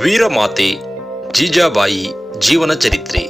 ವೀರಮಾತೆ ಜೀಜಾಬಾಯಿ ಜೀವನ ಚರಿತ್ರೆ.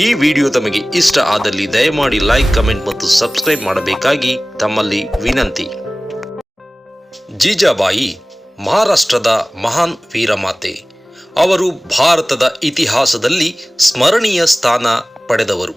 ಈ ವಿಡಿಯೋ ತಮಗೆ ಇಷ್ಟ ಆದಲ್ಲಿ ದಯಮಾಡಿ ಲೈಕ್ ಕಮೆಂಟ್ ಮತ್ತು ಸಬ್ಸ್ಕ್ರೈಬ್ ಮಾಡಬೇಕಾಗಿ ತಮ್ಮಲ್ಲಿ ವಿನಂತಿ. ಜೀಜಾಬಾಯಿ ಮಹಾರಾಷ್ಟ್ರದ ಮಹಾನ್ ವೀರಮಾತೆ. ಅವರು ಭಾರತದ ಇತಿಹಾಸದಲ್ಲಿ ಸ್ಮರಣೀಯ ಸ್ಥಾನ ಪಡೆದವರು.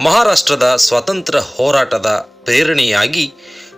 ಮಹಾರಾಷ್ಟ್ರದ ಸ್ವತಂತ್ರ ಹೋರಾಟದ ಪ್ರೇರಣೆಯಾಗಿ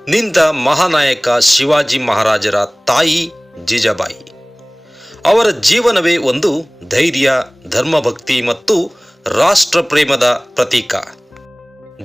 ನಿಂತ ಮಹಾನಾಯಕ ಶಿವಾಜಿ ಮಹಾರಾಜರ ತಾಯಿ ಜೀಜಾಬಾಯಿ. ಅವರ ಜೀವನವೇ ಒಂದು ಧೈರ್ಯ, ಧರ್ಮಭಕ್ತಿ ಮತ್ತು ರಾಷ್ಟ್ರ ಪ್ರೇಮದ ಪ್ರತೀಕ.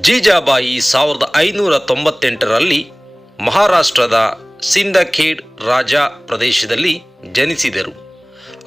ಜೀಜಾಬಾಯಿ ಸಾವಿರದ ಐನೂರ ತೊಂಬತ್ತೆಂಟರಲ್ಲಿ ಮಹಾರಾಷ್ಟ್ರದ ಸಿಂದಖೇಡ್ ರಾಜ ಪ್ರದೇಶದಲ್ಲಿ ಜನಿಸಿದರು.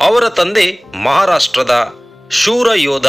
ಅವರ ತಂದೆ ಮಹಾರಾಷ್ಟ್ರದ ಶೂರ ಯೋಧ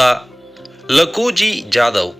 ಲಕೂಜಿ ಜಾಧವ್.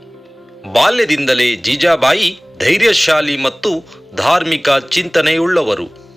ಬಾಲ್ಯದಿಂದಲೇ ಜೀಜಾಬಾಯಿ ಧೈರ್ಯಶಾಲಿ ಮತ್ತು ಧಾರ್ಮಿಕ ಚಿಂತನೆಯುಳ್ಳವರು.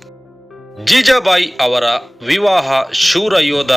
ಜೀಜಾಬಾಯಿ ಅವರ ವಿವಾಹ ಶೂರ ಯೋಧ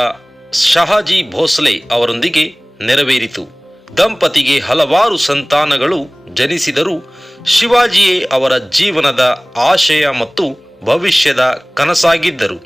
ಶಹಾಜಿ ಭೋಸ್ಲೆ ಅವರೊಂದಿಗೆ ನೆರವೇರಿತು. ದಂಪತಿಗೆ ಹಲವಾರು ಸಂತಾನಗಳು ಜನಿಸಿದರೂ ಶಿವಾಜಿಯೇ ಅವರ ಜೀವನದ ಆಶಯ ಮತ್ತು ಭವಿಷ್ಯದ ಕನಸಾಗಿದ್ದರು.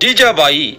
ಜೀಜಾಬಾಯಿ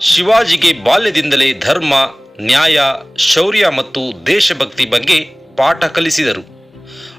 ಶಿವಾಜಿಗೆ ಬಾಲ್ಯದಿಂದಲೇ ಧರ್ಮ, ನ್ಯಾಯ, ಶೌರ್ಯ ಮತ್ತು ದೇಶಭಕ್ತಿ ಬಗ್ಗೆ ಪಾಠ ಕಲಿಸಿದರು.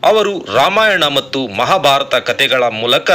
ಅವರು ರಾಮಾಯಣ ಮತ್ತು ಮಹಾಭಾರತ ಕಥೆಗಳ ಮೂಲಕ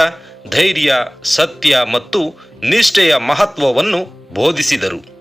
ಧೈರ್ಯ, ಸತ್ಯ ಮತ್ತು ನಿಷ್ಠೆಯ ಮಹತ್ವವನ್ನು ಬೋಧಿಸಿದರು.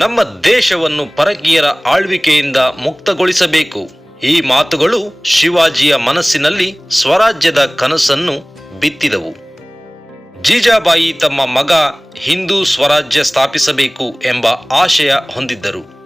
ನಮ್ಮ ದೇಶವನ್ನು ಪರಕೀಯರ ಆಳ್ವಿಕೆಯಿಂದ ಮುಕ್ತಗೊಳಿಸಬೇಕು. ಈ ಮಾತುಗಳು ಶಿವಾಜಿಯ ಮನಸ್ಸಿನಲ್ಲಿ ಸ್ವರಾಜ್ಯದ ಕನಸನ್ನು ಬಿತ್ತಿದವು. ಜೀಜಾಬಾಯಿ ತಮ್ಮ ಮಗ ಹಿಂದೂ ಸ್ವರಾಜ್ಯ ಸ್ಥಾಪಿಸಬೇಕು ಎಂಬ ಆಶಯ ಹೊಂದಿದ್ದರು.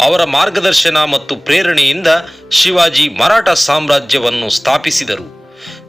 ಅವರ ಮಾರ್ಗದರ್ಶನ ಮತ್ತು ಪ್ರೇರಣೆಯಿಂದ ಶಿವಾಜಿ ಮರಾಠ ಸಾಮ್ರಾಜ್ಯವನ್ನು ಸ್ಥಾಪಿಸಿದರು.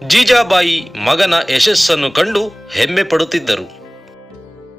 ಜೀಜಾಬಾಯಿ ಮಗನ ಯಶಸ್ಸನ್ನು ಕಂಡು ಹೆಮ್ಮೆ ಪಡುತ್ತಿದ್ದರು.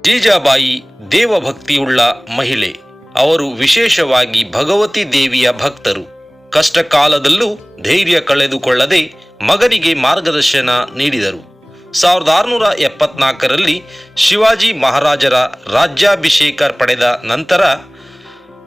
ಜೀಜಾಬಾಯಿ ದೇವಭಕ್ತಿಯುಳ್ಳ ಮಹಿಳೆ. ಅವರು ವಿಶೇಷವಾಗಿ ಭಗವತಿ ದೇವಿಯ ಭಕ್ತರು. ಕಷ್ಟ ಕಾಲದಲ್ಲೂ ಧೈರ್ಯ ಕಳೆದುಕೊಳ್ಳದೆ ಮಗನಿಗೆ ಮಾರ್ಗದರ್ಶನ ನೀಡಿದರು. ಸಾವಿರದ ಆರುನೂರ ಎಪ್ಪತ್ನಾಲ್ಕರಲ್ಲಿ ಶಿವಾಜಿ ಮಹಾರಾಜರ ರಾಜ್ಯಾಭಿಷೇಕ ಪಡೆದ ನಂತರ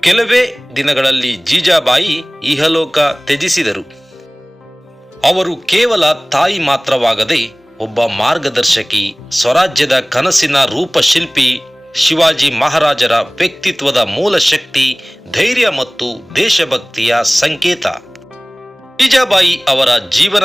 ಕೆಲವೇ ದಿನಗಳಲ್ಲಿ ಜೀಜಾಬಾಯಿ ಇಹಲೋಕ ತ್ಯಜಿಸಿದರು. ಅವರು ಕೇವಲ ತಾಯಿ ಮಾತ್ರವಾಗದೆ ಒಬ್ಬ ಮಾರ್ಗದರ್ಶಕಿ, ಸ್ವರಾಜ್ಯದ ಕನಸಿನ ರೂಪಶಿಲ್ಪಿ, ಶಿವಾಜಿ ಮಹಾರಾಜರ ವ್ಯಕ್ತಿತ್ವದ ಮೂಲ ಶಕ್ತಿ ಧೈರ್ಯ ಮತ್ತು ದೇಶಭಕ್ತಿಯ ಸಂಕೇತ. ಬೀಜಾಬಾಯಿ ಅವರ ಜೀವನ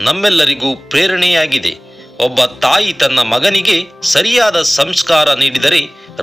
ನಮ್ಮೆಲ್ಲರಿಗೂ ಪ್ರೇರಣೆಯಾಗಿದೆ. ಒಬ್ಬ ತಾಯಿ ತನ್ನ ಮಗನಿಗೆ ಸರಿಯಾದ ಸಂಸ್ಕಾರ ನೀಡಿದರೆ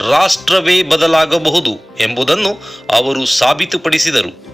ರಾಷ್ಟ್ರವೇ ಬದಲಾಗಬಹುದು ಎಂಬುದನ್ನು ಅವರು ಸಾಬೀತುಪಡಿಸಿದರು.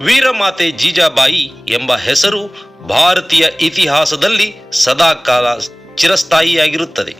ವೀರಮಾತೆ ಜೀಜಾಬಾಯಿ ಎಂಬ ಹೆಸರು ಭಾರತೀಯ ಇತಿಹಾಸದಲ್ಲಿ ಸದಾಕಾಲ ಚಿರಸ್ಥಾಯಿಯಾಗಿರುತ್ತದೆ.